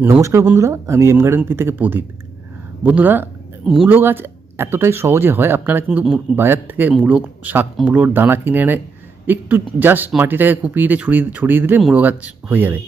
নমস্কার বন্ধুরা, আমি এম গার্ডেন পি থেকে প্রদীপ। বন্ধুরা, মূলো গাছ এতটাই সহজে হয়, আপনারা কিন্তু বাজার থেকে মূলো শাক, মূলোর দানা কিনে এনে একটু জাস্ট মাটিটাকে কুপিয়ে ছড়িয়ে ছড়িয়ে দিলে মূলো গাছ হয়ে যাবে।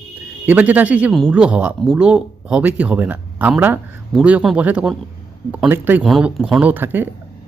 এবার যেটা আসি যে মূলো হওয়া, মূলো হবে কি হবে না? আমরা মূলো যখন বসাই তখন অনেকটাই ঘন ঘন থাকে।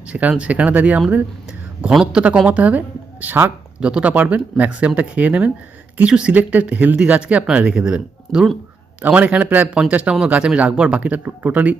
সেখানে সেখানে দাঁড়িয়ে আমাদের ঘনত্বটা কমাতে হবে। শাক যতটা পারবেন ম্যাক্সিমামটা খেয়ে নেবেন। কিছু সিলেক্টেড হেলদি গাছকে আপনারা রেখে দেবেন। ধরুন আমার এখানে প্রায় পঞ্চাশটা মতো গাছ আমি রাখব আর বাকিটা টোটালি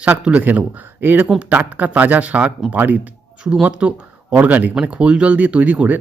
শাক তুলে খেয়ে নেব। এইরকম টাটকা তাজা শাক বাড়ির শুধুমাত্র অর্গানিক মানে খোল জল দিয়ে তৈরি করে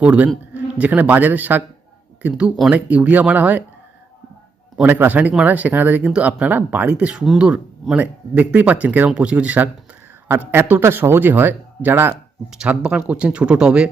করবেন, যেখানে বাজারের শাক কিন্তু অনেক ইউরিয়া মারা হয়, অনেক রাসায়নিক মারা হয়, সেখানে দাঁড়িয়ে কিন্তু আপনারা বাড়িতে সুন্দর মানে দেখতেই পাচ্ছেন কীরকম কচি কচি শাক। আর এতটা সহজে হয়, যারা ছাদ বাগান করছেন ছোটো টবে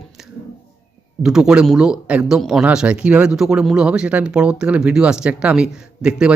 দুটো করে মূলো একদম অনায়াস হয়। কীভাবে দুটো করে মূলো হবে সেটা আমি পরবর্তীকালে ভিডিও আসছে একটা, আমি দেখতে পাচ্ছি